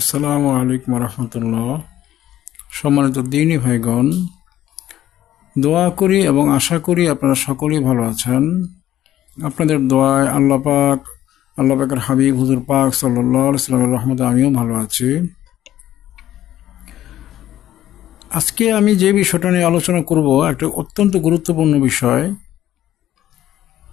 আসসালামু আলাইকুম রহমতুল্লাহ সম্মানিত দিনী ভাইগণ, দোয়া করি এবং আশা করি আপনারা সকলেই ভালো আছেন। আপনাদের দোয়ায় আল্লাহ পাক, আল্লাহ পাকের হাবিব হুজুর পাক সাল্লাহ সাল্লামের রহমতে আমিও ভালো আছি। আজকে আমি যে বিষয়টা নিয়ে আলোচনা করব, একটা অত্যন্ত গুরুত্বপূর্ণ বিষয়।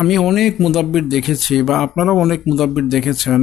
আমি অনেক মুদাব্বির দেখেছি বা আপনারাও অনেক মুদাব্বির দেখেছেন।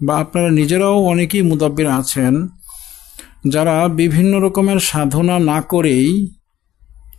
বা আপনারা নিজেরাও অনেকেই মুদাব্বির আছেন, যারা বিভিন্ন রকমের সাধনা না করেই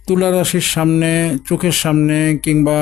তুলা রাশির সামনে, চোখের সামনে কিংবা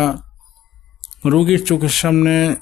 রোগীর চোখের সামনে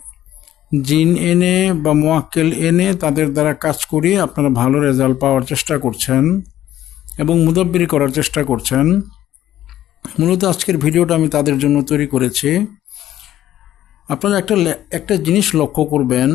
জিন এনে বা মোয়াক্কেল এনে তাদের দ্বারা কাজ করিয়ে আপনারা ভালো রেজাল্ট পাওয়ার চেষ্টা করছেন এবং মুদাব্বিরি করার চেষ্টা করছেন। মূলত আজকের ভিডিওটা আমি তাদের জন্য তৈরি করেছি। আপনারা একটা একটা জিনিস লক্ষ্য করবেন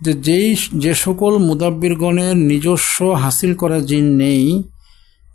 যে যেই, যে সকল মুদাব্বিরগণের নিজস্ব হাসিল করা জিন নেই,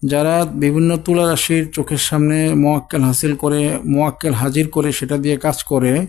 যারা বিভিন্ন তুলা রাশির চোখের সামনে মোয়াক্কেল হাসিল করে, মোয়াক্কেল হাজির করে সেটা দিয়ে কাজ করে,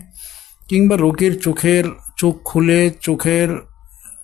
কিংবা রোগীর চোখের চোখ খুলে চোখের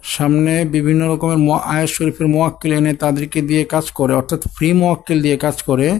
সামনে বিভিন্ন রকমের আয়াত শরীফের মোয়াক্কেল এনে তাদেরকে দিয়ে কাজ করে, অর্থাৎ ফ্রি মোয়াক্কেল দিয়ে কাজ করে,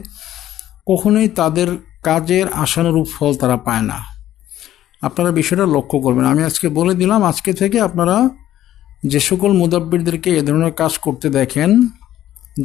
কখনোই তাদের কাজের আশানুরূপ ফল তারা পায় না। আপনারা বিষয়টা লক্ষ্য করবেন। আমি আজকে বলে দিলাম, আজকে থেকে আপনারা যে সকল মুদাব্বিরদেরকে এ ধরনের কাজ করতে দেখেন,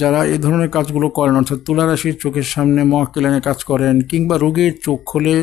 যারা এ ধরনের কাজগুলো করেন, অর্থাৎ তুলারাশির চোখের সামনে মোয়াক্কেল এনে কাজ করেন, কিংবা রোগীর চোখ খোলে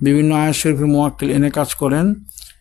বিভিন্ন আয়াস শরীফে মোয়াক্কেল এনে কাজ করেন,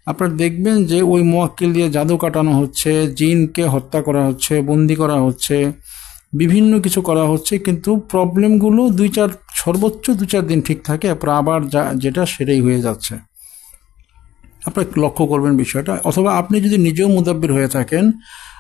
আপনারা দেখবেন যে ওই মোয়াক্কেল দিয়ে জাদু কাটানো হচ্ছে, জিনকে হত্যা করা হচ্ছে, বন্দি করা হচ্ছে, বিভিন্ন কিছু করা হচ্ছে, কিন্তু প্রবলেমগুলো দুই চার, সর্বোচ্চ দু চার দিন ঠিক থাকে আবার যা, যেটা সেটাই হয়ে যাচ্ছে। আপনার লক্ষ্য করবেন বিষয়টা। অথবা আপনি যদি নিজেও মুদাব্বির হয়ে থাকেন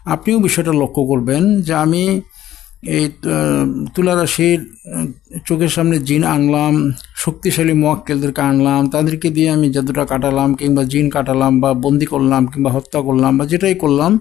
আপনিও বিষয়টা লক্ষ্য করবেন যে আমি এই আহ, তুলা রাশির চোখের সামনে জিন আনলাম শক্তিশালী মোয়াক্কেলদেরকে আনলাম তাদেরকে দিয়ে আমি জাদুটা কাটালাম কিংবা জিন কাটালাম বা বন্দি করলাম কিংবা হত্যা করলাম বা যেটাই করলাম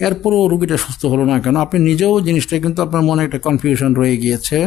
এরপরও রুগীটা সুস্থ হলো না কেন? আপনি নিজেও জিনিসটা কিন্তু আপনার মনে একটা কনফিউশন রয়ে গিয়েছে।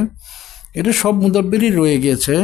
এটা সব মুদাব্বিরই রয়ে গিয়েছে।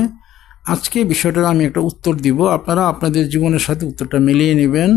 আজকে বিষয়টার আমি একটা উত্তর দিব। আপনারা আপনাদের জীবনের সাথে উত্তরটা মিলিয়ে নেবেন।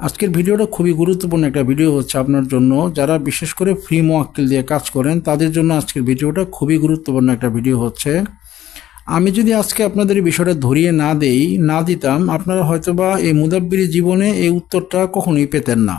আজকের ভিডিওটা খুবই গুরুত্বপূর্ণ একটা ভিডিও হচ্ছে আপনার জন্য। যারা বিশেষ করে ফ্রি মোয়াক্কেল দিয়ে কাজ করেন, তাদের জন্য আজকের ভিডিওটা খুবই গুরুত্বপূর্ণ একটা ভিডিও হচ্ছে। আমি যদি আজকে আপনাদের এই বিষয়টা ধরিয়ে না দেই, না দিতাম, আপনারা হয়তোবা এই মুদাব্বিরি জীবনে এই উত্তরটা কখনোই পেতেন না।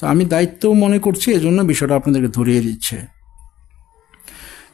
তো আমি দায়িত্ব মনে করছি, এজন্য বিষয়টা আপনাদেরকে ধরিয়ে দিচ্ছে।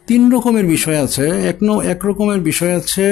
তিন রকমের বিষয় আছে। এক এক রকমের বিষয় আছে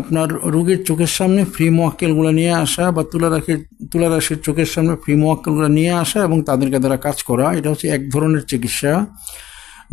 আপনার রোগীর চোখের সামনে ফ্রি মোয়াক্কেলগুলো নিয়ে আসা বা তুলা রাশির তুলা রাশির চোখের সামনে ফ্রি মোয়াক্কেলগুলো নিয়ে আসা এবং তাদেরকে দ্বারা কাজ করা, এটা হচ্ছে এক ধরনের চিকিৎসা।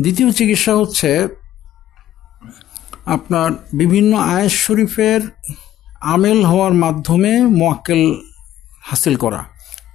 দ্বিতীয় চিকিৎসা হচ্ছে আপনার বিভিন্ন আয়েস শরীফের আমেল হওয়ার মাধ্যমে মোয়াক্কেল হাসিল করা।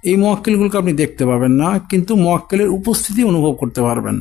এই মোয়াক্কেলগুলোকে আপনি দেখতে পাবেন না, কিন্তু মোয়াক্কেলের উপস্থিতি অনুভব করতে পারবেন।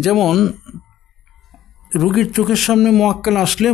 যেমন, রুগীর চোখের সামনে মোয়াক্কেল আসলে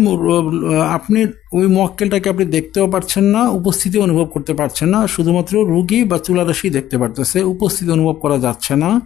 আপনি ওই মোয়াক্কেলটাকে আপনি দেখতেও পারছেন না, উপস্থিতি অনুভব করতে পারছেন না, শুধুমাত্র রুগী বা চুলারাশি দেখতে পারতেছে, উপস্থিতি অনুভব করা যাচ্ছে না,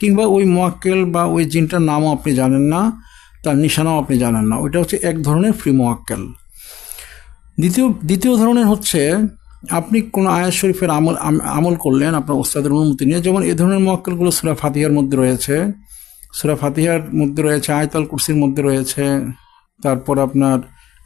কিংবা ওই মোয়াক্কেল বা ওই জিনটার নামও আপনি জানেন না, তার নিশানাও আপনি জানেন না, ওইটা হচ্ছে এক ধরনের ফ্রি মোয়াক্কেল। দ্বিতীয় দ্বিতীয় ধরনের হচ্ছে, আপনি কোনো আয়াত শরীফের আমল, আম- আমল করলেন আপনার ওস্তাদের অনুমতি নিয়ে, যেমন এ ধরনের মোয়াক্কেলগুলো সুরা ফাতিহার মধ্যে রয়েছে সুরা ফাতিহার মধ্যে রয়েছে, আয়তাল কুরসির মধ্যে রয়েছে, তারপর আপনার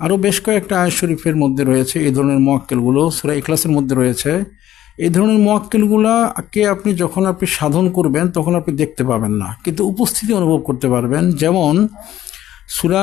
আরও বেশ কয়েকটা আয় শরীফের মধ্যে রয়েছে, এই ধরনের মোয়াক্কেলগুলো, সুরা ইখলাসের মধ্যে রয়েছে। এই ধরনের মোয়াক্কেলগুলোকে আপনি যখন আপনি সাধন করবেন, তখন আপনি দেখতে পাবেন না, কিন্তু উপস্থিতি অনুভব করতে পারবেন। যেমন সুরা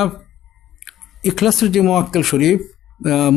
ইখলাসের যে মোয়াক্কেল শরীফ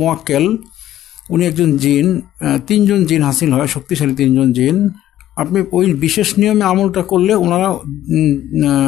মোয়াক্কেল, উনি একজন জিন তিনজন জিন হাসিল হয়, শক্তিশালী তিনজন জিন। আপনি ওই বিশেষ নিয়মে আমলটা করলে ওনারা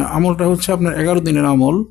আমলটা হচ্ছে আপনার এগারো দিনের আমল।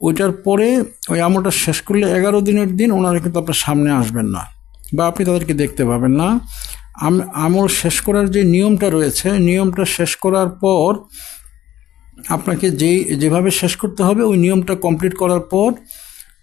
ওইটার পরে ওই আমলটা শেষ করলে এগারো দিনের দিন ওনারা কিন্তু আপনার সামনে আসবেন না বা আপনি তাদেরকে দেখতে পাবেন না। আম- আমল শেষ করার যে নিয়মটা রয়েছে, নিয়মটা শেষ করার পর আপনাকে যেই, যেভাবে শেষ করতে হবে ওই নিয়মটা কমপ্লিট করার পর,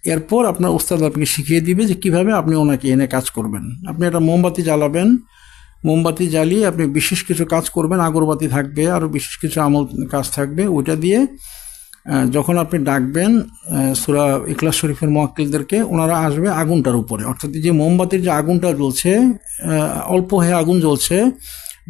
এরপর আপনার উস্তাদ আপনাকে শিখিয়ে দিবে যে কীভাবে আপনি ওনাকে এনে কাজ করবেন। আপনি একটা মোমবাতি জ্বালাবেন মোমবাতি জ্বালিয়ে আপনি বিশেষ কিছু কাজ করবেন, আগরবাতি থাকবে আরও বিশেষ কিছু আমল কাজ থাকবে, ওইটা দিয়ে যখন আপনি ডাকবেন সুরা ইখলাস শরীফের মোয়াক্কিলদেরকে, ওনারা আসবে আগুনটার উপরে। অর্থাৎ যে মোমবাতির যে আগুনটা জ্বলছে অল্প হয়ে আগুন জ্বলছে,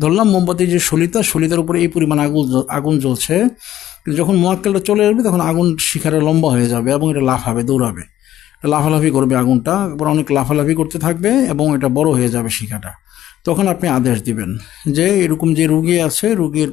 ধরলাম মোমবাতির যে সলিতা সলিতার উপরে এই পরিমাণ আগুন আগুন জ্বলছে যখন মোয়াক্কেলটা চলে আসবে, তখন আগুন শিখারে লম্বা হয়ে যাবে এবং এটা লাফাবে, দৌড়াবে। লাফালাফি করবে আগুনটা এবার অনেক লাফালাফি করতে থাকবে এবং এটা বড় হয়ে যাবে শিখাটা। তখন আপনি আদেশ দিবেন যে এরকম যে রুগী আছে, রুগীর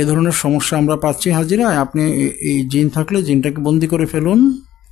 এ ধরনের সমস্যা আমরা পাচ্ছি হাজিরায়, আপনি এই জিন থাকলে জিনটাকে বন্দি করে ফেলুন,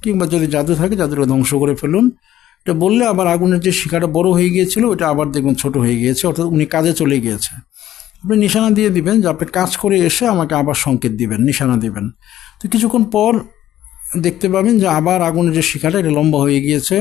কিংবা যদি জাদু থাকে জাদুটা ধ্বংস করে ফেলুন। এটা বললে আবার আগুনের যে শিকাটা বড় হয়ে গিয়েছিল, ওটা আবার দেখবেন ছোট হয়ে গিয়েছে, অর্থাৎ উনি কাজে চলে গিয়েছে। আপনি নিশানা দিয়ে দিবেন যে আপনি কাজ করে এসে আমাকে আবার সংকেত দিবেন, নিশানা দিবেন। তো কিছুক্ষণ পর দেখতে পাবেন যে আবার আগুনের যে শিখাটা, এটা লম্বা হয়ে গিয়েছে।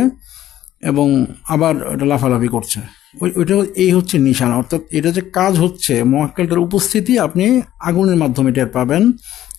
এবং আবার এটা লাফালাফি করছে। ওই, ওইটা এই হচ্ছে নিশানা। অর্থাৎ এটা যে কাজ হচ্ছে মহাক্কেলটার উপস্থিতি আপনি আগুনের মাধ্যমে টের পাবেন,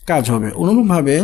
কাজ হবে। অনুরূপভাবে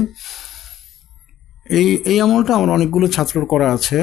এই এই আমলটা আমার অনেকগুলো ছাত্রর করা আছে।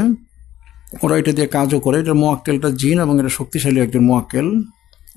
ওরা এটা দিয়ে কাজও করে। এটা মোয়াক্কেলটা জিন এবং এটা শক্তিশালী একজন মোয়াক্কেল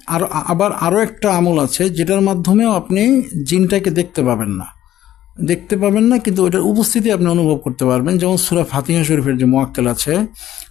আর আবার আরও একটা আমল আছে, যেটার মাধ্যমেও আপনি জিনটাকে দেখতে পাবেন না। দেখতে পাবেন না, কিন্তু ওইটার উপস্থিতি আপনি অনুভব করতে পারবেন। যেমন সুরা ফাতিহা শরীফের যে মোয়াক্কেল আছে,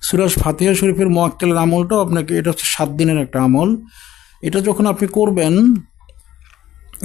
সুরা ফাতিহা শরীফের মোয়াক্কেলের আমলটাও আপনাকে, এটা হচ্ছে সাত দিনের একটা আমল। এটা যখন আপনি করবেন,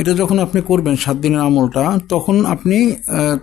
এটা যখন আপনি করবেন সাত দিনের আমলটা, তখন আপনি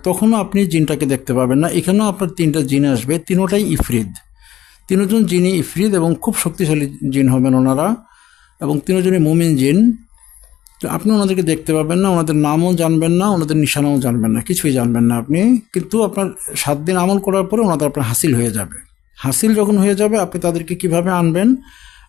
তখনও আপনি জিনটাকে দেখতে পাবেন না। এখানেও আপনার তিনটা জিন আসবে, তিনোটাই ইফরিদ। তিনজন জিনই ইফরিদ এবং খুব শক্তিশালী জিন হবেন ওনারা, এবং তিনজনই মুমিন জিন। তো আপনি ওনাদেরকে দেখতে পাবেন না, ওনাদের নামও জানবেন না, ওনাদের নিশানাও জানবেন না, কিছুই জানবেন না আপনি। কিন্তু আপনার সাত দিন আমল করার পরে ওনাদের আপনার হাসিল হয়ে যাবে। হাসিল যখন হয়ে যাবে, আপনি তাদেরকে কীভাবে আনবেন?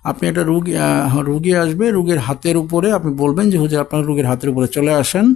আপনি একটা রুগী রুগী আসবে, রুগীর হাতের উপরে আপনি বলবেন যে, হুজুর, আপনার রুগীর হাতের উপরে চলে আসেন।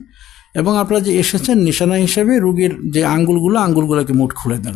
এবং আপনারা যে এসেছেন নিশানা হিসেবে, রুগীর যে আঙ্গুলগুলো, আঙ্গুলগুলোকে মুঠ খুলে দেন।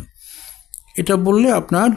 এটা বললে আপনার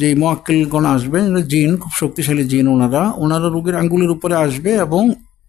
যে মোয়াক্কেলগণ আসবে জিন, খুব শক্তিশালী জিন ওনারা ওনারা রুগীর আঙ্গুলের উপরে আসবে এবং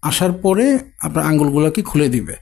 আসার পরে আপনার আঙ্গুলগুলোকে খুলে দিবে।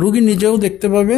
রুগী নিজেও দেখতে পাবে,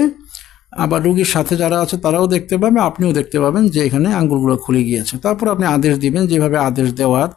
আবার রুগীর সাথে যারা আছে তারাও দেখতে পাবে, আপনিও দেখতে পাবেন যে এখানে আঙ্গুলগুলো খুলে গিয়েছে। তারপর আপনি আদেশ দিবেন, যেভাবে আদেশ দেওয়ার।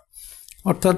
অর্থাৎ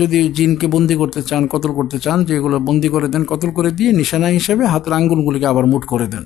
যদি জিনকে বন্দি করতে চান, কতল করতে চান, যেগুলো বন্দি করে দেন, কতল করে দিয়ে নিশানা হিসেবে হাতের আঙ্গুলগুলিকে আবার মুট করে দেন।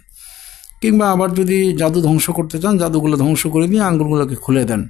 কিংবা আবার যদি জাদু ধ্বংস করতে চান, জাদুগুলো ধ্বংস করে দিয়ে আঙ্গুলগুলোকে খুলে দেন।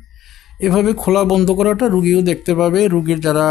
এভাবে খোলা বন্ধ করাটা রুগীও দেখতে পাবে, রুগীর যারা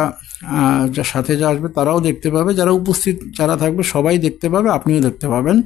সাথে যা আসবে তারাও দেখতে পাবে, যারা উপস্থিত যারা থাকবে সবাই দেখতে পাবে, আপনিও দেখতে পাবেন।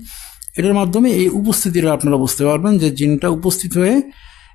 এটার মাধ্যমে এই উপস্থিতিটা আপনারা বুঝতে পারবেন যে জিনটা উপস্থিত হয়ে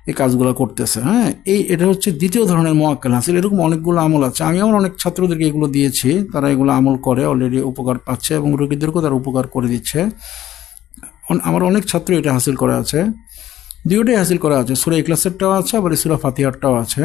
এই কাজগুলো করতেছে হ্যাঁ? এই এটা হচ্ছে দ্বিতীয় ধরনের মোয়াক্কেল হাসিল। এরকম অনেকগুলো আমল আছে। আমি আমার অনেক ছাত্রদেরকে এগুলো দিয়েছি, তারা এগুলো আমল করে অলরেডি উপকার পাচ্ছে এবং রোগীদেরকেও তারা উপকার করে দিচ্ছে। আমার অনেক ছাত্র এটা হাসিল করা আছে। দুটোই হাসিল করা আছে। সুরা ইকলাসেরটাও আছে, আবার সুরা ফাতিহারটাও আছে।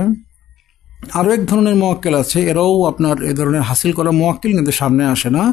আরও এক ধরনের মোয়াক্কেল আছে। এরাও আপনার এ ধরনের হাসিল করা মোয়াক্কেল কিন্তু সামনে আসে না।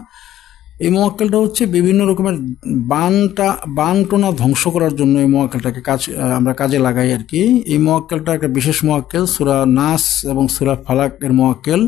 এই মোয়াক্কেলটা হচ্ছে বিভিন্ন রকমের বানটা বানটোনা ধ্বংস করার জন্য এই মোয়াক্কেলটাকে কাজ আমরা কাজে লাগাই আর কি। এই মোয়াক্কেলটা একটা বিশেষ মোয়াক্কেল, সুরা নাস এবং সুরা ফালাকের মোয়াক্কেল।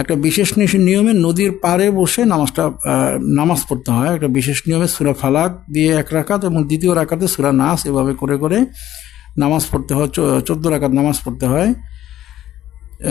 একটা বিশেষ নিয়মে নদীর পাড়ে বসে নামাজটা নামাজ পড়তে হয়। একটা বিশেষ নিয়মে সুরা ফালাক দিয়ে এক রাকাত এবং দ্বিতীয় রাকাতে সুরা নাস এভাবে করে করে নামাজ পড়তে হয়। চোদ্দ রাকাত নামাজ পড়তে হয়।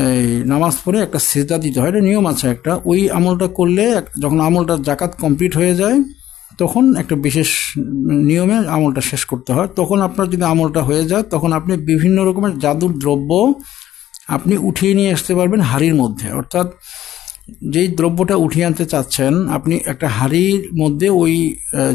এই নামাজ পড়ে একটা সেজদা দিতে হয়। এটা নিয়ম আছে একটা। ওই আমলটা করলে যখন আমলটা জাকাত কমপ্লিট হয়ে যায়, তখন একটা বিশেষ নিয়মে আমলটা শেষ করতে হয়। তখন আপনার যদি আমলটা হয়ে যায়, তখন আপনি বিভিন্ন রকমের জাদুর দ্রব্য আপনি উঠিয়ে নিয়ে আসতে পারবেন হাড়ির মধ্যে। অর্থাৎ যেই দ্রব্যটা উঠিয়ে আনতে চাচ্ছেন, আপনি একটা হাড়ির মধ্যে ওই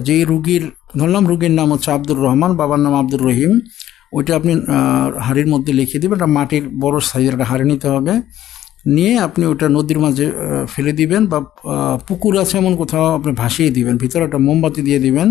যেই রুগীর, ধরলাম রুগীর নাম হচ্ছে আব্দুর রহমান, বাবার নাম আব্দুর রহিম, ওইটা আপনি হাড়ির মধ্যে লিখে দেবেন, একটা মাটির বড় সাইজের একটা হাড়ি নিতে হবে। নিয়ে আপনি ওটা নদীর মাঝে ফেলে দিবেন বা পুকুর আছে এমন কোথাও আপনি ভাসিয়ে দিবেন, ভিতরে একটা মোমবাতি দিয়ে দিবেন।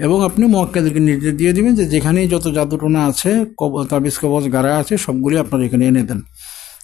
এবং আপনি মক্কাদেরকে নির্দেশ দিয়ে দিবেন যে যেখানেই যত জাদুটোনা আছে, কব- তাবিজ কবজ, গাড়া আছে, সবগুলি আপনার এখানে এনে দেন।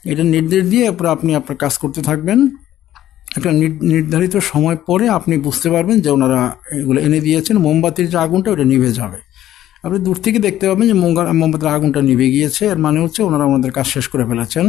এটা নির্দেশ দিয়ে এরপর আপনি আপনার কাজ করতে থাকবেন। একটা নির- নির্ধারিত সময় পরে আপনি বুঝতে পারবেন যে ওনারা এগুলো এনে দিয়েছেন। মোমবাতির যে আগুনটা, ওটা নিভে যাবে। আপনি দূর থেকে দেখতে পাবেন যে মোমবাতির আগুনটা নিভে গিয়েছে। এর মানে হচ্ছে ওনারা ওনাদের কাজ শেষ করে ফেলেছেন।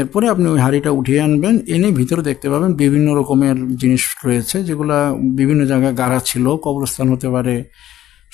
এরপরে আপনি ওই হাঁড়িটা উঠিয়ে আনবেন, এনে ভিতরে দেখতে পাবেন বিভিন্ন রকমের জিনিস রয়েছে, যেগুলা বিভিন্ন জায়গায় গাড়া ছিল, কবরস্থান হতে পারে,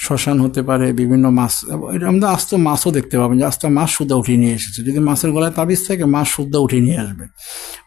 শ্মশান হতে পারে, বিভিন্ন মাছ এটা আমাদের আস্ত মাছও দেখতে পাবেন যে আস্ত মাছ শুদ্ধ উঠিয়ে নিয়ে এসেছে। যদি মাছের গলায় তাবিজ থাকে, মাছ শুদ্ধ উঠিয়ে নিয়ে আসবে।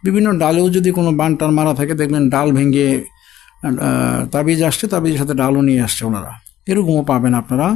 বিভিন্ন ডালেও যদি কোনো বান টান মারা থাকে, দেখবেন ডাল ভেঙে তাবিজ আসছে, তাবিজের সাথে ডালও নিয়ে আসছে ওনারা। এরকমও পাবেন আপনারা।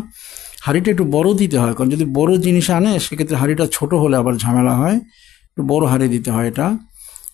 হাঁড়িটা একটু বড় দিতে হয়, কারণ যদি বড় জিনিস আনে, সেক্ষেত্রে হাঁড়িটা ছোট হলে আবার ঝামেলা হয়, একটু বড় হারে দিতে হয় এটা।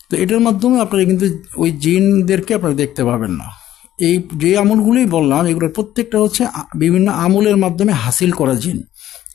তো এটার মাধ্যমে আপনারা কিন্তু ওই জিনদেরকে আপনারা দেখতে পাবেন না। এই যে আমলগুলোই বললাম এগুলোর প্রত্যেকটা হচ্ছে বিভিন্ন আমলের মাধ্যমে হাসিল করা জিন।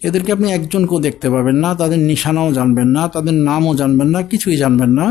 এদেরকে আপনি একজনকেও দেখতে পাবেন না, তাদের নিশানাও জানবেন না, তাদের নামও জানবেন না, কিছুই জানবেন না।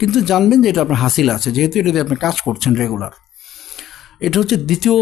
কিন্তু জানবেন যে এটা আপনার হাসিল আছে, যেহেতু এটা দিয়ে আপনি কাজ করছেন রেগুলার এটা হচ্ছে দ্বিতীয়,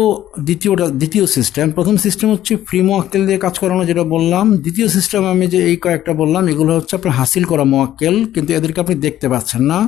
দ্বিতীয়টা, দ্বিতীয় সিস্টেম প্রথম সিস্টেম হচ্ছে ফ্রি মোয়াক্কেল দিয়ে কাজ করানো, যেটা বললাম। দ্বিতীয় সিস্টেম আমি যে এই কয়েকটা বললাম, এগুলো হচ্ছে আপনার হাসিল করা মোয়াক্কেল, কিন্তু এদেরকে আপনি দেখতে পাচ্ছেন না।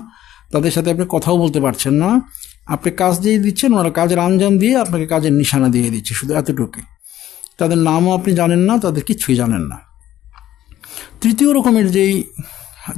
তাদের সাথে আপনি কথাও বলতে পারছেন না। আপনি কাজ দিয়ে দিচ্ছেন ওরা কাজের আঞ্জাম দিয়ে আপনাকে কাজের নিশানা দিয়ে দিচ্ছে, শুধু এতটুকুই তাদের নামও আপনি জানেন না, তাদের কিছুই জানেন না। তৃতীয় রকমের যেই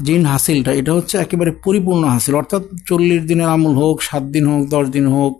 জিন হাসিলটা, এটা হচ্ছে একেবারে পরিপূর্ণ হাসিল। অর্থাৎ চল্লিশ দিনের আমল হোক, সাত দিন হোক, দশ দিন হোক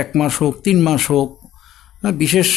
এক মাস হোক, তিন মাস হোক বিশেষ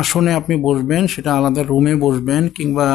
আসনে আপনি বসবেন, সেটা আলাদা রুমে বসবেন, কিংবা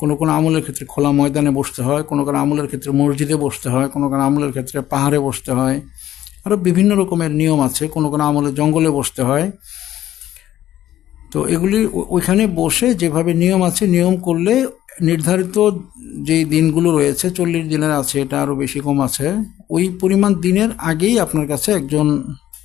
কোনো কোনো আমলের ক্ষেত্রে খোলা ময়দানে বসতে হয়, কোনো কোনো আমলের ক্ষেত্রে মসজিদে বসতে হয়, কোনো কোনো আমলের ক্ষেত্রে পাহাড়ে বসতে হয় আরও বিভিন্ন রকমের নিয়ম আছে, কোনো কোনো আমলে জঙ্গলে বসতে হয়। তো এগুলি ওইখানে বসে যেভাবে নিয়ম আছে, নিয়ম করলে নির্ধারিত যেই দিনগুলো রয়েছে, চল্লিশ দিনের আছে, এটা আরও বেশি কম আছে, ওই পরিমাণ দিনের আগেই আপনার কাছে একজন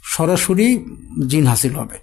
সরাসরি জিন হাসিল হবে।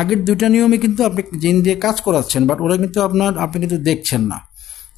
আগের দুইটা নিয়মে কিন্তু আপনি জিন দিয়ে কাজ করাচ্ছেন বাট ওরা কিন্তু আপনার, আপনি কিন্তু দেখছেন না।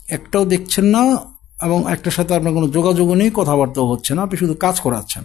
একটাও দেখছেন না এবং একটার সাথে আপনার কোনো যোগাযোগও নেই, কথাবার্তাও হচ্ছে না, আপনি শুধু কাজ করাচ্ছেন।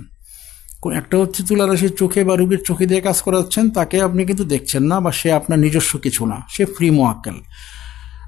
একটা হচ্ছে তুলারাশির চোখে বা রুগীর চোখে দিয়ে কাজ করাচ্ছেন, তাকে আপনি কিন্তু দেখছেন না বা সে আপনার নিজস্ব কিছু না, সে ফ্রি মোয়াক্কেল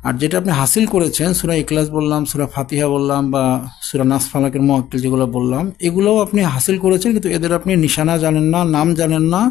আর যেটা আপনি হাসিল করেছেন, সুরা ইকলাস বললাম, সুরা ফাতিহা বললাম বা সুরা নাস ফালাকের যেগুলো বললাম, এগুলোও আপনি হাসিল করেছেন কিন্তু এদের আপনি নিশানা জানেন না, নাম জানেন না,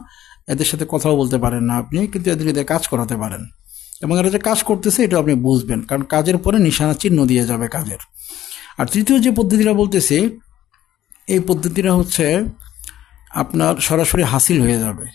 এদের সাথে কথাও বলতে পারেন না আপনি, কিন্তু এদের এদের কাজ করাতে পারেন। এবং এরা যে কাজ করতেছে এটা আপনি বুঝবেন, কারণ কাজের পরে নিশানা চিহ্ন দিয়ে যাবে কাজের। আর তৃতীয় যে পদ্ধতিটা বলতেছি, এই পদ্ধতিটা হচ্ছে আপনার সরাসরি হাসিল হয়ে যাবে।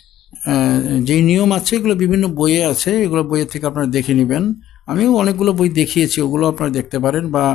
যেই নিয়ম আছে, এগুলো বিভিন্ন বইয়ে আছে, এগুলো বইয়ের থেকে আপনারা দেখে নেবেন। আমিও অনেকগুলো বই দেখিয়েছি, ওগুলো আপনারা দেখতে পারেন বা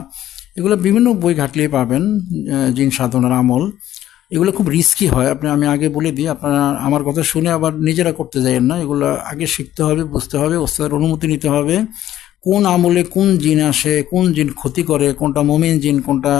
এগুলো বিভিন্ন বই ঘাটলেই পাবেন জিন সাধনার আমল। এগুলো খুব রিস্কি হয়, আপনি, আমি আগে বলে দিই, আপনারা আমার কথা শুনে আবার নিজেরা করতে যাবেন না। এগুলো আগে শিখতে হবে, বুঝতে হবে, ওস্তাদের অনুমতি নিতে হবে, কোন আমলে কোন জিন আসে, কোন জিন ক্ষতি করে, কোনটা মোমেন জিন, কোনটা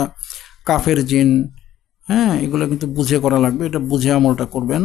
কাফের জিন হ্যাঁ এগুলো কিন্তু বুঝে করা লাগবে, এটা বুঝে আমলটা করবেন।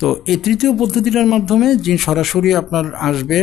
তো এই তৃতীয় পদ্ধতিটার মাধ্যমে জিন সরাসরি আপনার আসবে।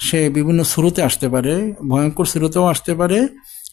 সে বিভিন্ন স্রোতে আসতে পারে, ভয়ঙ্কর স্রোতেও আসতে পারে।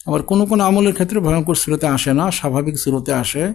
আবার কোনো কোনো আমলের ক্ষেত্রে ভয়ঙ্কর স্রোতে আসে না, স্বাভাবিক স্রোতে আসে।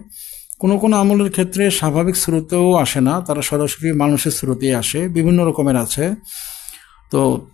কোনো কোনো আমলের ক্ষেত্রে স্বাভাবিক স্রোতেও আসে না, তারা সরাসরি মানুষের স্রোতেই আসে, বিভিন্ন রকমের আছে। তো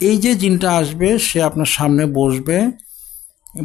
এই যে জিনটা আসবে, সে আপনার সামনে বসবে।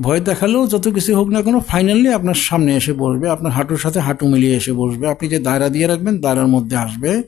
ভয় দেখালেও যত কিছু হোক না কেন ফাইনালি আপনার সামনে এসে বসবে, আপনার হাঁটুর সাথে হাঁটু মিলিয়ে এসে বসবে। আপনি যে দায়রা দিয়ে রাখবেন, দায়রার মধ্যে আসবে।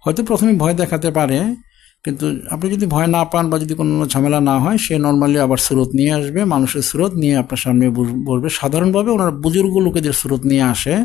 হয়তো প্রথমে ভয় দেখাতে পারে কিন্তু আপনি যদি ভয় না পান বা যদি কোনো ঝামেলা না হয়, সে নর্মালি আবার স্রোত নিয়ে আসবে, মানুষের স্রোত নিয়ে আপনার সামনে বস- বসবে। সাধারণভাবে ওনারা বুজুর্গ লোকেদের স্রোত নিয়ে আসে,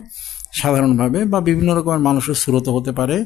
সাধারণভাবে বা বিভিন্ন রকমের মানুষের স্রোত হতে পারে।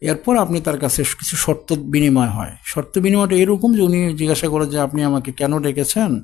এরপর আপনি তার কাছে কিছু শর্ত বিনিময় হয়। শর্ত বিনিময়টা এরকম যে উনি জিজ্ঞাসা করে যে, আপনি আমাকে কেন ডেকেছেন?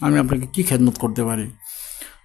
আমি আপনাকে কি খেদমত করতে পারি?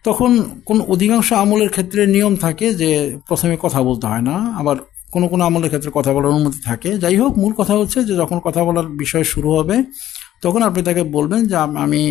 তখন কোন অধিকাংশ আমলের ক্ষেত্রে নিয়ম থাকে যে, প্রথমে কথা বলতে হয় না। আবার কোনো কোনো আমলের ক্ষেত্রে কথা বলার অনুমতি থাকে। যাই হোক, মূল কথা হচ্ছে যে যখন কথা বলার বিষয় শুরু হবে, তখন আপনি তাকে বলবেন যে, আমি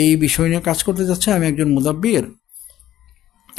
এই বিষয় নিয়ে কাজ করতে যাচ্ছি, আমি একজন মুদাব্বির।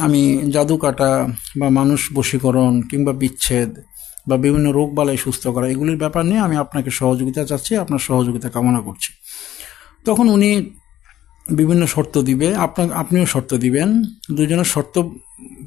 আমি জাদু কাটা বা মানুষ বশীকরণ কিংবা বিচ্ছেদ বা বিভিন্ন রোগ বালাই সুস্থ করা, এগুলির ব্যাপার নিয়ে আমি আপনাকে সহযোগিতা চাচ্ছি, আপনার সহযোগিতা কামনা করছি। তখন উনি বিভিন্ন শর্ত দিবে আপনার আপনিও শর্ত দিবেন। দুজনের শর্ত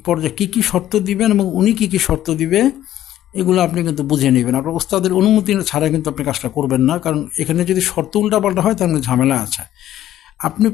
পর্যায়ে কী কী শর্ত দিবেন এবং উনি কী কী শর্ত দিবে, এগুলো আপনি কিন্তু বুঝে নেবেন। আপনার ওস্তাদের অনুমতি ছাড়া কিন্তু আপনি কাজটা করবেন না, কারণ এখানে যদি শর্ত উল্টাপাল্টা হয় তাহলে ঝামেলা আছে। আপনি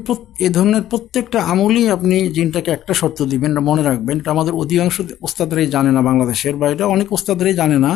এ ধরনের প্রত্যেকটা আমলই আপনি জিনটাকে একটা শর্ত দিবেন, এটা মনে রাখবেন। এটা আমাদের অধিকাংশ ওস্তাদরাই জানে না বাংলাদেশের, বা এটা অনেক ওস্তাদরাই জানে না।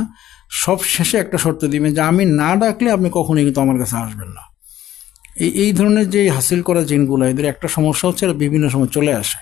সব শেষে একটা শর্ত দিবেন যে আমি না ডাকলে আপনি কখনোই কিন্তু আমার কাছে আসবেন না। এই এই ধরনের যে হাসিল করা জিনগুলো, এদের একটা সমস্যা হচ্ছে এরা বিভিন্ন সময় চলে আসে।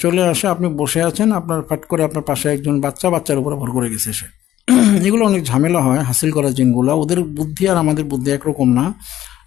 চলে আসে, আপনি বসে আছেন, আপনার ফাট করে আপনার পাশে একজন বাচ্চা, বাচ্চার উপরে ভর করে গেছে সে। এগুলো অনেক ঝামেলা হয়, হাসিল করার জিনগুলো। ওদের বুদ্ধি আর আমাদের বুদ্ধি একরকম না।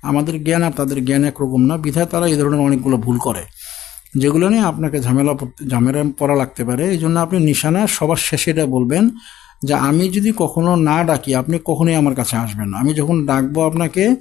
আমাদের জ্ঞান আর তাদের জ্ঞান একরকম না। বিধায় তারা এই ধরনের অনেকগুলো ভুল করে। যেগুলো নিয়ে আপনাকে ঝামেলা ঝামেলা পড়া লাগতে পারে। এই জন্য আপনি নিশানা সবার শেষে এটা বলবেন যে, আমি যদি কখনো না ডাকি, আপনি কখনোই আমার কাছে আসবেন আমি যখন ডাকবো আপনাকে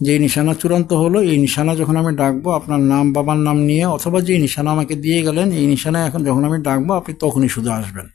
যে নিশানা চূড়ান্ত হলো, এই নিশানা যখন আমি ডাকবো, আপনার নাম, বাবার নাম নিয়ে, অথবা যে নিশানা আমাকে দিয়ে গেলেন, এই নিশানা এখন যখন আমি ডাকবো, আপনি তখনই শুধু আসবেন।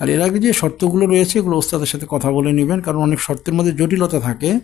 আর এর আগে যে শর্তগুলো রয়েছে, এগুলো ওস্তাদের সাথে কথা বলে নেবেন, কারণ অনেক শর্তের মধ্যে জটিলতা থাকে।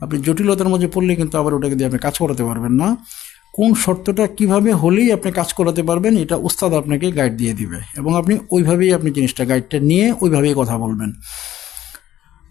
আপনি জটিলতার মধ্যে পড়লে কিন্তু আবার ওটাকে দিয়ে আপনি কাজ করাতে পারবেন না। কোন শর্তটা কীভাবে হলেই আপনি কাজ করাতে পারবেন, এটা উস্তাদ আপনাকে গাইড দিয়ে দিবে। এবং আপনি ওইভাবেই আপনি জিনিসটা গাইডটা নিয়ে ওইভাবেই কথা বলবেন।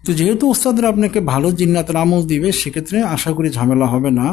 তো যেহেতু উস্তাদরা আপনাকে ভালো জিন্নাতের আমল দিবে, সেক্ষেত্রে আশা করি ঝামেলা হবে না।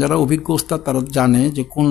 যারা অভিজ্ঞ উস্তাদ তারা জানে যে কোন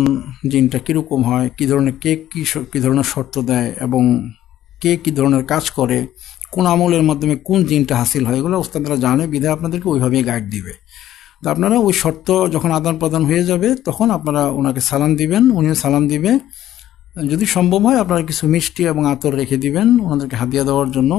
জিনটা কীরকম হয়, কী ধরনের কে কী কী ধরনের শর্ত দেয় এবং কে কী ধরনের কাজ করে, কোন আমলের মাধ্যমে কোন জিনটা হাসিল হয়, এগুলো উস্তাদরা জানে, বিধায় আপনাদেরকে ওইভাবেই গাইড দিবে। তো আপনারা ওই শর্ত যখন আদান প্রদান হয়ে যাবে, তখন আপনারা ওনাকে সালাম দিবেন, উনিও সালাম দিবে। যদি সম্ভব হয়, আপনারা কিছু মিষ্টি এবং আতর রেখে দিবেন, ওনাদেরকে হাদিয়া দেওয়ার জন্য।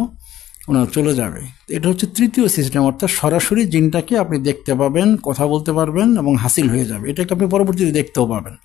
ওনারা চলে যাবে। এটা হচ্ছে তৃতীয় সিস্টেম অর্থাৎ সরাসরি জিনটাকে আপনি দেখতে পাবেন, কথা বলতে পারবেন এবং হাসিল হয়ে যাবে। এটাকে আপনি পরবর্তীতে দেখতেও পাবেন।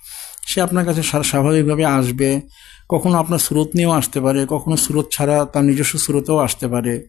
সে আপনার কাছে স্বা- স্বাভাবিকভাবে আসবে, কখনো আপনার স্রোত নিয়েও আসতে পারে, কখনো স্রোত ছাড়া তার নিজস্ব স্রোতেও আসতে পারে।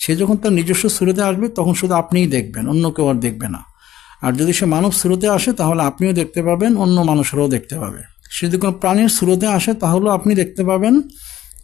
সে যখন তার নিজস্ব স্রোতে আসবে, তখন শুধু আপনিই দেখবেন, অন্য কেউ আর দেখবে না। আর যদি সে মানব স্রোতে আসে, তাহলে আপনিও দেখতে পাবেন, অন্য মানুষেরাও দেখতে পাবে। সে যদি কোনো প্রাণীর স্রোতে আসে, তাহলেও আপনি দেখতে পাবেন,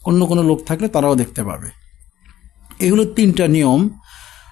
অন্য কোনো লোক থাকলে তারাও দেখতে পাবে। এগুলো তিনটা নিয়ম।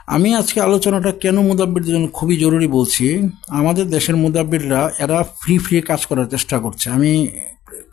আমি আজকে আলোচনাটা কেন মুদাব্বিরদের জন্য খুবই জরুরি বলছি। আমাদের দেশের মুদাব্বিররা এরা ফ্রি ফ্রি কাজ করার চেষ্টা করছে। আমি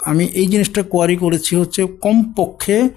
আমি এই জিনিসটা কোয়ারি করেছি হচ্ছে কমপক্ষে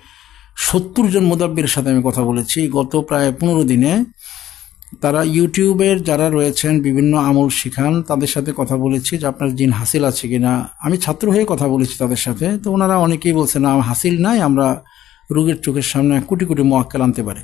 সত্তর জন মুদাব্বিরের সাথে আমি কথা বলেছি। গত প্রায় পনেরো দিনে তারা ইউটিউবের যারা রয়েছেন, বিভিন্ন আমল শিখান, তাদের সাথে কথা বলেছি যে আপনার জিন হাসিল আছে কিনা। আমি ছাত্র হয়ে কথা বলেছি তাদের সাথে। তো ওনারা অনেকেই বলছেন না, হাসিল নাই, আমরা রোগীর চোখের সামনে কোটি কোটি মোয়াক্কেল আনতে পারে।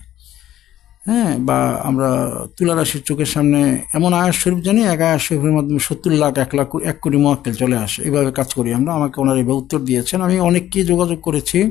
হ্যাঁ বা আমরা তুলারাশির চোখের সামনে এমন আয়াস শরীফ জানি, এক আয়াস শরীফের মাধ্যমে সত্তর লাখ, এক লাখ, এক কোটি মোয়াক্কেল চলে আসে। এভাবে কাজ করি আমরা। আমাকে ওনারা এভাবে উত্তর দিয়েছেন। আমি অনেককেই যোগাযোগ করেছি।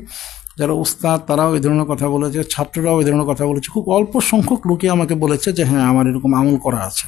যারা উস্তাদ, তারাও এই ধরনের কথা বলেছে, ছাত্ররাও এই ধরনের কথা বলেছে। খুব অল্প সংখ্যক লোকে আমাকে বলেছে যে হ্যাঁ আমার এরকম আমল করা আছে।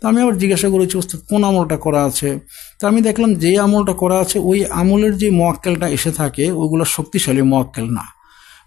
তো আমি আবার জিজ্ঞাসা করেছি, উস্তাদ, কোন আমলটা করা আছে? তো আমি দেখলাম যে আমলটা করা আছে, ওই আমলের যে মোয়াক্কেলটা এসে থাকে, ওইগুলো শক্তিশালী মোয়াক্কেল না।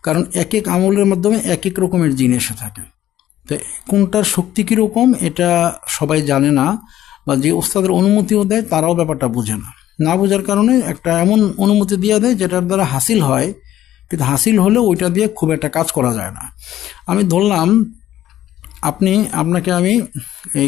কারণ এক এক আমলের মাধ্যমে এক এক রকমের জিন এসে থাকে। তো কোনটার শক্তি কীরকম এটা সবাই জানে না, বা যে ওস্তাদের অনুমতিও দেয় তারাও ব্যাপারটা বোঝে না। না বোঝার কারণে একটা এমন অনুমতি দিয়ে দেয় যেটার দ্বারা হাসিল হয়, কিন্তু হাসিল হলেও ওইটা দিয়ে খুব একটা কাজ করা যায় না। আমি ধরলাম, আপনি, আপনাকে আমি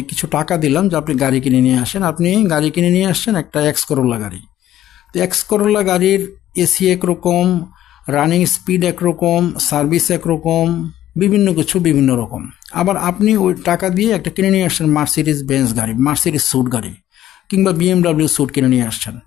কিছু টাকা দিলাম যে আপনি গাড়ি কিনে নিয়ে আসেন। আপনি গাড়ি কিনে নিয়ে আসছেন একটা এক্স করোলা গাড়ি। তো এক্স করোলা গাড়ির এসি একরকম রানিং স্পিড একরকম সার্ভিস একরকম, বিভিন্ন কিছু বিভিন্ন রকম। আবার আপনি ওই টাকা দিয়ে একটা কিনে নিয়ে আসছেন মার্সিডিস বেঞ্চ গাড়ি মার্সিডিস স্যুট গাড়ি কিংবা বিএমডাব্লিউ স্যুট কিনে নিয়ে আসছেন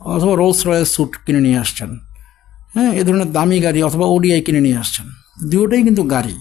অথবা রোলস রয়েল স্যুট কিনে নিয়ে আসছেন। হ্যাঁ এ ধরনের দামি গাড়ি অথবা ওডিআই কিনে নিয়ে আসছেন। দুটোই কিন্তু গাড়ি।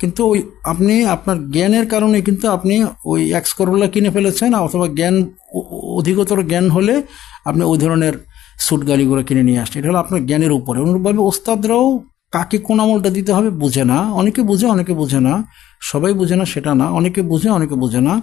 কিন্তু ওই আপনি, আপনার জ্ঞানের কারণে কিন্তু আপনি ওই এক্স করোলা কিনে ফেলেছেন অথবা জ্ঞান, অধিকতর জ্ঞান হলে আপনি ওই ধরনের স্যুট গাড়িগুলো কিনে নিয়ে আসছেন এটা হলো আপনার জ্ঞানের উপরে। অনুরূপভাবে ওস্তাদরাও কাকে কোন আমলটা দিতে হবে বুঝে না। অনেকে বুঝে অনেকে বুঝে না। সবাই বুঝে না, সেটা না। অনেকে বুঝে অনেকে বুঝে না।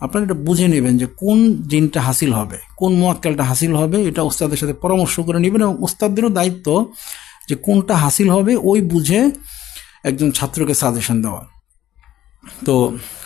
আপনারা এটা বুঝে নেবেন যে কোন জিনটা হাসিল হবে, কোন মোয়াক্কেলটা হাসিল হবে, এটা ওস্তাদের সাথে পরামর্শ করে নেবেন এবং ওস্তাদেরও দায়িত্ব যে কোনটা হাসিল হবে, ওই বুঝে একজন ছাত্রকে সাজেশন দেওয়া। তো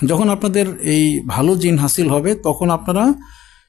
যখন আপনাদের এই ভালো জিন হাসিল হবে, তখন আপনারা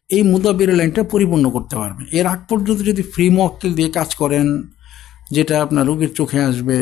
এই মুদাবির লাইনটা পরিপূর্ণ করতে পারবেন এর আগ পর্যন্ত যদি ফ্রি মক্কেল দিয়ে কাজ করেন, যেটা আপনার রোগীর চোখে আসবে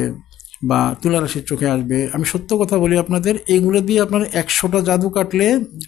বা তুলারাশির চোখে আসবে, আমি সত্য কথা বলি আপনাদের, এগুলো দিয়ে আপনার একশোটা জাদু কাটলে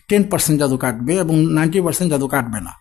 টেন পার্সেন্ট জাদু কাটবে এবং নাইনটি পার্সেন্ট জাদু কাটবে না।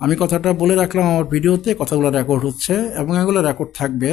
আমি কথাটা বলে রাখলাম আমার ভিডিওতে, কথাগুলো রেকর্ড হচ্ছে এবং এগুলো রেকর্ড থাকবে।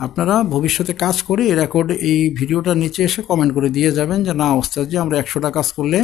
আপনারা ভবিষ্যতে কাজ করে এই রেকর্ড এই ভিডিওটার নিচে এসে কমেন্ট করে দিয়ে যাবেন যে, না ওস্তাদ যে আমরা একশোটা কাজ করলে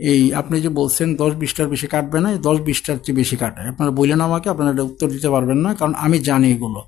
এই আপনি যে বলছেন দশ বিশটার বেশি কাটবে না দশ বিশটার চেয়ে বেশি কাটে আপনারা বললেন আমাকে, আপনারা উত্তর দিতে পারবেন না, কারণ আমি জানি এগুলো।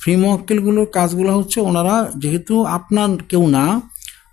ফ্রি মক্কেলগুলোর কাজগুলো হচ্ছে ওনারা, যেহেতু আপনার কেউ না,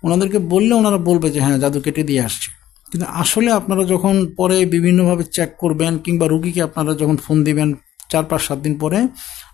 ওনাদেরকে বললে ওনারা বলবে যে হ্যাঁ জাদু কেটে দিয়ে আসছে। কিন্তু আসলে আপনারা যখন পরে বিভিন্নভাবে চেক করবেন, কিংবা রুগীকে আপনারা যখন ফোন দিবেন চার পাঁচ সাত দিন পরে,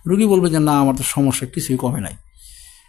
রুগী বলবে যে, না, আমার তো সমস্যা, কিছুই কমে নাই।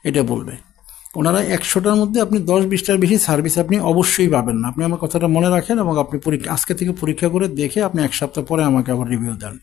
এটা বলবে। ওনারা একশোটার মধ্যে আপনি দশ বিশটার বেশি সার্ভিস আপনি অবশ্যই পাবেন না। আপনি আমার কথাটা মনে রাখেন এবং আপনি পরীক্ষা আজকে থেকে পরীক্ষা করে দেখে আপনি এক সপ্তাহ পরে আমাকে আবার রিভিউ দেন।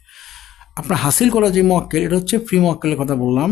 আপনার হাসিল করা যে মক্কেল, এটা হচ্ছে ফ্রি মক্কেলের কথা বললাম।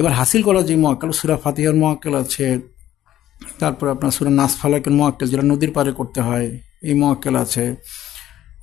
এবার হাসিল করা যে মক্কেল, সুরা ফাতিহার মক্কেল আছে, তারপরে আপনার সুরা নাস ফালাকের মক্কেল, যেটা নদীর পারে করতে হয়, এই মোয়াক্কেল আছে।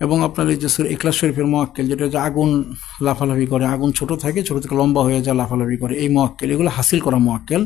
এবং আপনার এই যে সুর ইখলাস শরীফের মোয়াক্কেল যেটা হচ্ছে আগুন লাফালাফি করে, আগুন ছোট থাকে, ছোট থেকে লম্বা হয়ে যায়, লাফালাফি করে, এই মোয়াক্কেল এগুলো হাসিল করা মোয়াক্কেল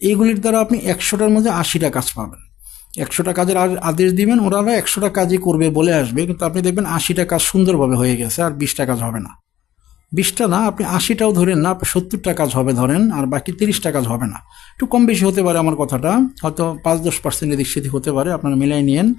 এইগুলির দ্বারা আপনি একশোটার মধ্যে আশিটা কাজ পাবেন। একশোটা কাজের আদেশ দিবেন ওরা একশোটা কাজই করবে বলে আসবে, কিন্তু আপনি দেখবেন আশিটা কাজ সুন্দরভাবে হয়ে গেছে, আর বিশটা কাজ হবে না। বিশটা না, আপনি আশিটাও ধরেন না, সত্তরটা কাজ হবে ধরেন, আর বাকি তিরিশটা কাজ হবে না। একটু কম বেশি হতে পারে আমার কথাটা, হয়তো পাঁচ দশ পার্সেন্ট এদিক সেদিক হতে পারে, আপনারা মিলাই নিয়েন।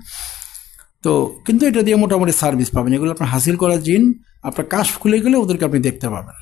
তো, কিন্তু এটা দিয়ে মোটামুটি সার্ভিস পাবেন। এগুলো আপনার হাসিল করা জিন, আপনার কাশ খুলে গেলে ওদেরকে আপনি দেখতে পাবেন।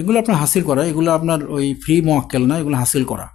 এগুলো আপনার হাসিল করা, এগুলো আপনার ওই ফ্রি মোয়াক্কেল না, এগুলো হাসিল করা।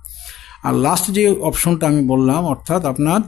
আর লাস্ট যে অপশনটা আমি বললাম, অর্থাৎ আপনার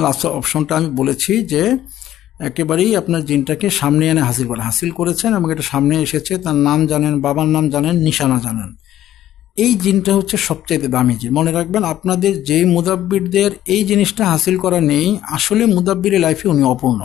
লাস্ট অপশনটা আমি বলেছি যে, একেবারেই আপনার জিনটাকে সামনে এনে হাসিল করা হাসিল করেছেন এবং এটা সামনে এসেছে, তার নাম জানেন, বাবার নাম জানেন, নিশানা জানেন। এই জিনটা হচ্ছে সবচেয়ে দামি জিন। মনে রাখবেন, আপনাদের যেই মুদাব্বিরদের এই জিনিসটা হাসিল করা নেই, আসলে মুদাব্বিরের লাইফে উনি অপূর্ণ।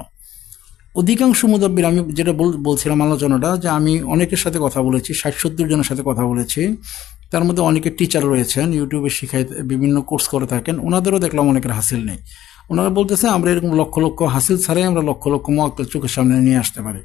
অধিকাংশ মুদাব্বির, আমি যেটা বলছিলাম আলোচনাটা, যে আমি অনেকের সাথে কথা বলেছি, ষাট সত্তর জনের সাথে কথা বলেছি। তার মধ্যে অনেকে টিচার রয়েছেন ইউটিউবে শিখাই, বিভিন্ন কোর্স করে থাকেন ওনাদেরও দেখলাম অনেকের হাসিল নেই। ওনারা বলতেছে, আমরা এরকম লক্ষ লক্ষ হাসিল ছাড়াই আমরা লক্ষ লক্ষ মোয়াক্কেল চোখের সামনে নিয়ে আসতে পারি।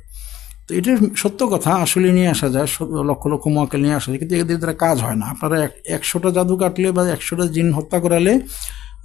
তো এটা সত্য কথা আসলে নিয়ে আসা যায় লক্ষ লক্ষ মোয়াক্কেল নিয়ে আসা যায়, কিন্তু এদের দ্বারা কাজ হয় না। আপনারা এক- একশোটা জাদু কাটলে বা একশোটা জিন হত্যা করালে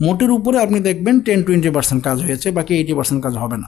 মোটের উপরে আপনি দেখবেন টেন টোয়েন্টি পার্সেন্ট কাজ হয়েছে, বাকি এইটি পার্সেন্ট কাজ হবে না।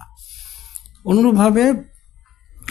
অনুরূপভাবে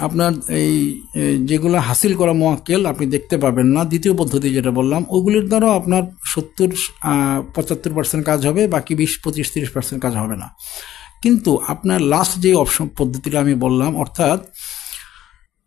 আপনার এই যেগুলো হাসিল করা মোয়াক্কেল আপনি দেখতে পাবেন না। দ্বিতীয় পদ্ধতি যেটা বললাম, ওগুলির দ্বারাও আপনার সত্তর পঁচাত্তর পার্সেন্ট কাজ হবে, বাকি বিশ, পঁচিশ, তিরিশ পার্সেন্ট কাজ হবে না। কিন্তু আপনার লাস্ট যে অপশন পদ্ধতিটা আমি বললাম, অর্থাৎ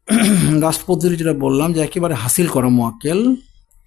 লাস্ট পদ্ধতি যেটা বললাম যে একেবারে হাসিল করা মোয়াক্কেল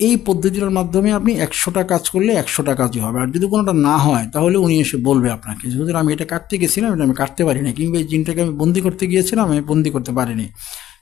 এই পদ্ধতিটার মাধ্যমে আপনি একশোটা কাজ করলে একশোটা কাজই হবে। আর যদি কোনোটা না হয়, তাহলে উনি এসে বলবে আপনাকে যে, হুজুর, আমি এটা কাটতে গেছিলাম, এটা আমি কাটতে পারিনি। কিংবা এই জিনটাকে আমি বন্দি করতে গিয়েছিলাম, আমি বন্দি করতে পারিনি।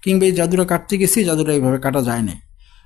কিংবা এই জাদুটা কাটতে গেছি, জাদুটা এইভাবে কাটা যায়নি।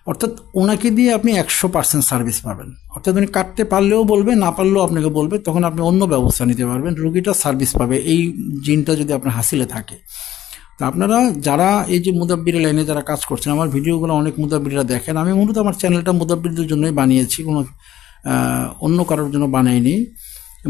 অর্থাৎ ওনাকে দিয়ে আপনি একশো পার্সেন্ট সার্ভিস পাবেন। অর্থাৎ উনি কাটতে পারলেও বলবে, না পারলেও আপনাকে বলবে, তখন আপনি অন্য ব্যবস্থা নিতে পারবেন। রুগীটা সার্ভিস পাবে। এই জিনটা যদি আপনার হাসিলে থাকে। তা আপনারা যারা এই যে মুদাব্বির লাইনে যারা কাজ করছেন, আমার ভিডিওগুলো অনেক মুদাব্বিররা দেখেন। আমি মূলত আমার চ্যানেলটা মুদাব্বিরদের জন্যই বানিয়েছি, কোনো অন্য কারোর জন্য বানাইনি।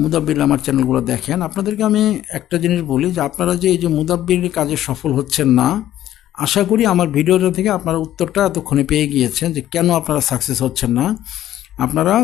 মুদাব্বির আমার চ্যানেলগুলো দেখেন। আপনাদেরকে আমি একটা জিনিস বলি যে, আপনারা যে এই যে মুদাব্বির কাজে সফল হচ্ছেন না, আশা করি আমার ভিডিওটা থেকে আপনারা উত্তরটা এতক্ষণে পেয়ে গিয়েছেন যে কেন আপনারা সাকসেস হচ্ছেন না। আপনারা,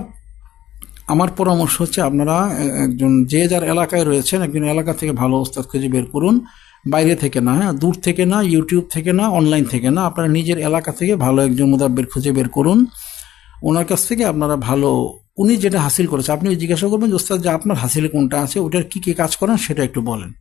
আমার পরামর্শ হচ্ছে আপনারা একজন যে যার এলাকায় রয়েছেন, একজন এলাকা থেকে ভালো ওস্তাদ খুঁজে বের করুন। বাইরে থেকে না হ্যাঁ? দূর থেকে না ইউটিউব থেকে না অনলাইন থেকে না, আপনারা নিজের এলাকা থেকে ভালো একজন মুদাব্বির খুঁজে বের করুন। ওনার কাছ থেকে আপনারা ভালো, উনি যেটা হাসিল করেছে, আপনি জিজ্ঞাসা করবেন ওস্তাদ, যে আপনার হাসিলে কোনটা আছে, ওটার কী কী কাজ করেন? সেটা একটু বলেন।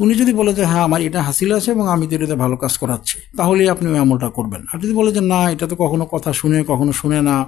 উনি যদি বলে যে হ্যাঁ আমার এটা হাসিল আছে এবং আমি তো এটাতে ভালো কাজ করাচ্ছি, তাহলেই আপনি ওই আমলটা করবেন। আর যদি বলে যে, না, এটা তো কখনো কথা শুনে, কখনো শুনে না,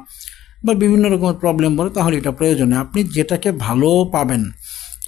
বা বিভিন্ন রকমের প্রবলেম বলে, তাহলে এটা প্রয়োজনে আপনি যেটাকে ভালো পাবেন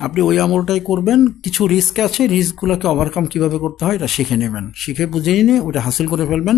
আপনি ওই আমলটাই করবেন, কিছু রিস্ক আছে রিস্কগুলোকে ওভারকাম কীভাবে করতে হয়, এটা শিখে নেবেন। শিখে বুঝে নিয়ে ওটা হাসিল করে ফেলবেন।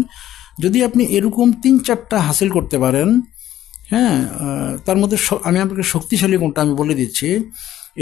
যদি আপনি এরকম তিন চারটা হাসিল করতে পারেন হ্যাঁ তার মধ্যে আমি আপনাকে শক্তিশালী কোনটা আমি বলে দিচ্ছি।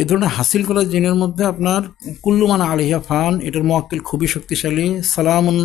এ ধরনের হাসিল করা জিনের মধ্যে আপনার কুল্লুমান আলিহা ফান, এটার মোয়াক্কেল খুবই শক্তিশালী। সালামুন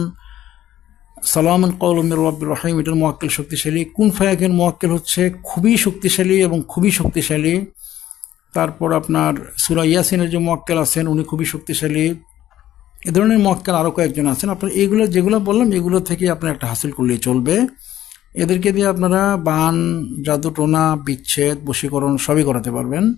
সালামুন কৌলমির রব্বির রহিম, এটার মোয়াক্কেল শক্তিশালী। কুন ফায়াকের মোয়াক্কেল হচ্ছে খুবই শক্তিশালী এবং খুবই শক্তিশালী। তারপর আপনার সুরা ইয়াসিনের যে মোয়াক্কেল আছেন, উনি খুবই শক্তিশালী। এ ধরনের মক্কেল আরও কয়েকজন আছেন। আপনার এইগুলো যেগুলো বললাম, এগুলো থেকে আপনার একটা হাসিল করলেই চলবে। এদেরকে দিয়ে আপনারা বান, জাদু, টোনা, বিচ্ছেদ, বশীকরণ সবই করাতে পারবেন।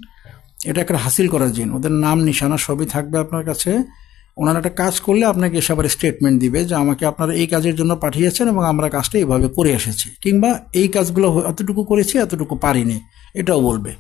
এটা একটা হাসিল করার জিন। ওদের নাম, নিশানা সবই থাকবে আপনার কাছে। ওনারা একটা কাজ করলে আপনাকে এসে আবার স্টেটমেন্ট দিবে যে আমাকে আপনারা এই কাজের জন্য পাঠিয়েছেন এবং আমরা কাজটা এইভাবে করে এসেছি। কিংবা এই কাজগুলো এতটুকু করেছি, এতটুকু পারিনি। এটাও বলবে।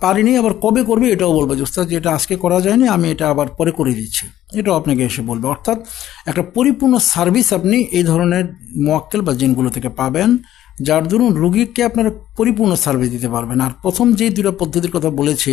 পারিনি, আবার কবে করবে এটাও বলবে যে, উস্তাদ যেটা আজকে করা যায়নি, আমি এটা আবার পরে করে দিচ্ছি। এটাও আপনাকে এসে বলবে। অর্থাৎ একটা পরিপূর্ণ সার্ভিস আপনি এই ধরনের মোয়াক্কেল বা জিনগুলো থেকে পাবেন, যার দরুন রুগীকে আপনারা পরিপূর্ণ সার্ভিস দিতে পারবেন। আর প্রথম যে দুটো পদ্ধতির কথা বলেছি,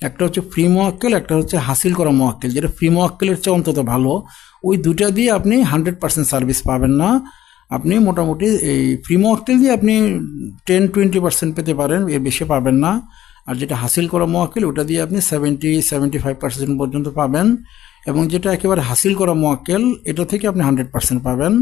একটা হচ্ছে ফ্রি মোয়াক্কেল একটা হচ্ছে হাসিল করা মোয়াক্কেল যেটা ফ্রি মোয়াক্কেলের চেয়ে অন্তত ভালো, ওই দুটা দিয়ে আপনি হান্ড্রেড পার্সেন্ট সার্ভিস পাবেন না। আপনি মোটামুটি এই ফ্রি মোয়াক্কেল দিয়ে আপনি টেন টোয়েন্টি পার্সেন্ট পেতে পারেন, এর বেশি পাবেন না। আর যেটা হাসিল করা মোয়াক্কেল, ওটা দিয়ে আপনি সেভেন্টি সেভেন্টি ফাইভ পার্সেন্ট পর্যন্ত পাবেন। এবং যেটা একেবারে হাসিল করা মোয়াক্কেল, এটা থেকে আপনি হান্ড্রেড পার্সেন্ট পাবেন।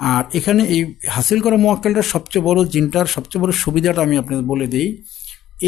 আর এখানে এই হাসিল করা মোয়াক্কেলটার সবচেয়ে বড় জিনটার সবচেয়ে বড় সুবিধাটা আমি আপনাদের বলে দিই।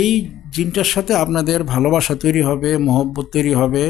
এই জিনটার সাথে আপনাদের ভালোবাসা তৈরি হবে, মহব্বত তৈরি হবে।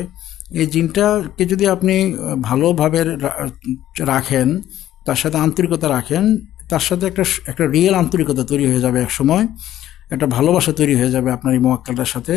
এই জিনটাকে যদি আপনি ভালোভাবে রাখেন তার সাথে আন্তরিকতা রাখেন, তার সাথে একটা একটা রিয়েল আন্তরিকতা তৈরি হয়ে যাবে এক সময় একটা ভালোবাসা তৈরি হয়ে যাবে আপনার এই মোয়াক্কেলটার সাথে।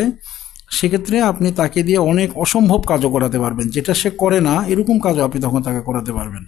সেক্ষেত্রে আপনি তাকে দিয়ে অনেক অসম্ভব কাজও করাতে পারবেন, যেটা সে করে না, এরকম কাজও আপনি তখন তাকে করাতে পারবেন।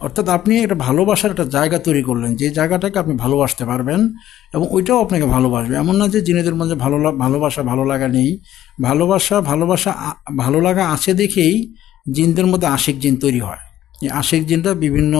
অর্থাৎ আপনি একটা ভালোবাসার একটা জায়গা তৈরি করলেন, যে জায়গাটাকে আপনি ভালোবাসতে পারবেন এবং ওইটাও আপনাকে ভালোবাসবে। এমন না যে জিনেদের মধ্যে ভালো ভালোবাসা ভালো লাগা নেই। ভালোবাসা ভালোবাসা ভালো লাগা আছে দেখেই জিনদের মধ্যে আশিক জিন তৈরি হয়। এই আশিক জিনটা বিভিন্ন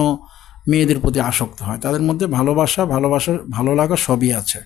মেয়েদের প্রতি আসক্ত হয়। তাদের মধ্যে ভালোবাসা, ভালোবাসার, ভালো লাগা সবই আছে।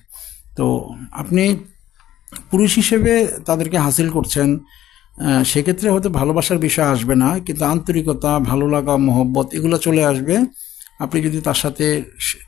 তো আপনি পুরুষ হিসেবে তাদেরকে হাসিল করছেন সেক্ষেত্রে হয়তো ভালোবাসার বিষয় আসবে না, কিন্তু আন্তরিকতা, ভালো লাগা, মহব্বত এগুলো চলে আসবে। আপনি যদি তার সাথে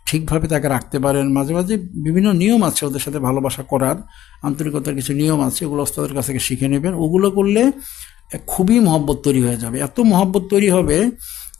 ঠিকভাবে তাকে রাখতে পারেন, মাঝে মাঝে বিভিন্ন নিয়ম আছে ওদের সাথে ভালোবাসা করার, আন্তরিকতার কিছু নিয়ম আছে ওগুলো ওস্তাদের কাছ থেকে শিখে নেবেন। ওগুলো করলে খুবই মহব্বত তৈরি হয়ে যাবে। এত মহব্বত তৈরি হবে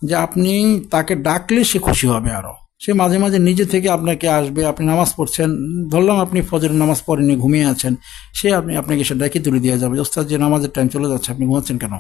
যে আপনি তাকে ডাকলে সে খুশি হবে আরও সে মাঝে মাঝে নিজে থেকে আপনাকে আসবে, আপনি নামাজ পড়ছেন, ধরলাম আপনি ফজরের নামাজ পড়েনি ঘুমিয়ে আছেন, সে আপনি, আপনাকে সে ডাকি তুলে দিয়ে যাবে ওস্তাদ, যে নামাজের টাইম চলে যাচ্ছে, আপনি ঘুমাচ্ছেন কেন?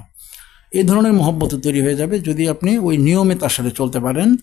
এই ধরনের মহব্বত তৈরি হয়ে যাবে যদি আপনি ওই নিয়মে তার সাথে চলতে পারেন।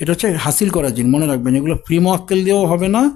এটা হচ্ছে হাসিল করা জিন মনে রাখবেন, এগুলো ফ্রি মোয়াক্কেল দিয়েও হবে না।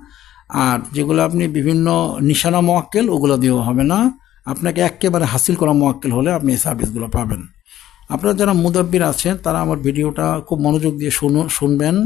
আর যেগুলো আপনি বিভিন্ন নিশানা মোয়াক্কেল, ওগুলো দিয়েও হবে না। আপনাকে একেবারে হাসিল করা মোয়াক্কেল হলে আপনি এই সার্ভিসগুলো পাবেন। আপনারা যারা মুদাব্বির আছেন, তারা আমার ভিডিওটা খুব মনোযোগ দিয়ে শুনো, শুনবেন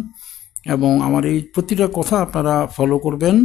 এবং আমার এই প্রতিটা কথা আপনারা ফলো করবেন।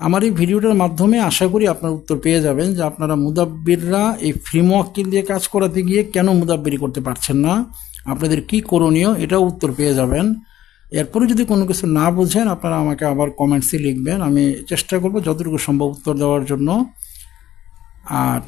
আমার এই ভিডিওটার মাধ্যমে আশা করি আপনার উত্তর পেয়ে যাবেন যে আপনারা মুদাব্বিররা এই ফ্রি মোয়াক্কিল দিয়ে কাজ করাতে গিয়ে কেন মুদাব্বিরি করতে পারছেন না, আপনাদের কি করণীয় এটাও উত্তর পেয়ে যাবেন। এরপরে যদি কোনো কিছু না বুঝেন, আপনারা আমাকে আবার কমেন্টসে লিখবেন, আমি চেষ্টা করব যতটুকু সম্ভব উত্তর দেওয়ার জন্য। আর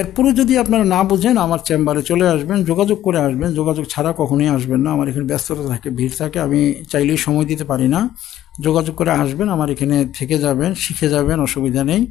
এরপরে যদি আপনারা না বুঝেন, আমার চেম্বারে চলে আসবেন, যোগাযোগ করে আসবেন, যোগাযোগ ছাড়া কখনোই আসবেন না। আমার এখানে ব্যস্ততা থাকে, ভিড় থাকে, আমি চাইলেই সময় দিতে পারি না। যোগাযোগ করে আসবেন, আমার এখানে থেকে যাবেন, শিখে যাবেন, অসুবিধা নেই।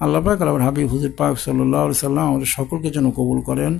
আল্লাহ পাক আল্লাহ হাবিব, হুজুর পাক সাল্লাহ সাল্লাম আমাদের সকলকে যেন কবুল করেন।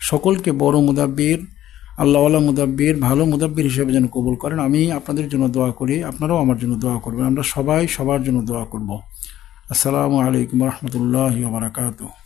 সকলকে বড় মুদাব্বির, আল্লাহওয়ালা মুদাব্বির, ভালো মুদাব্বির হিসেবে যেন কবুল করেন। আমি আপনাদের জন্য দোয়া করি, আপনারাও আমার জন্য দোয়া করবেন। আমরা সবাই সবার জন্য দোয়া করব। আসসালামু আলাইকুম রহমতুল্লাহ বারাকাতুহ।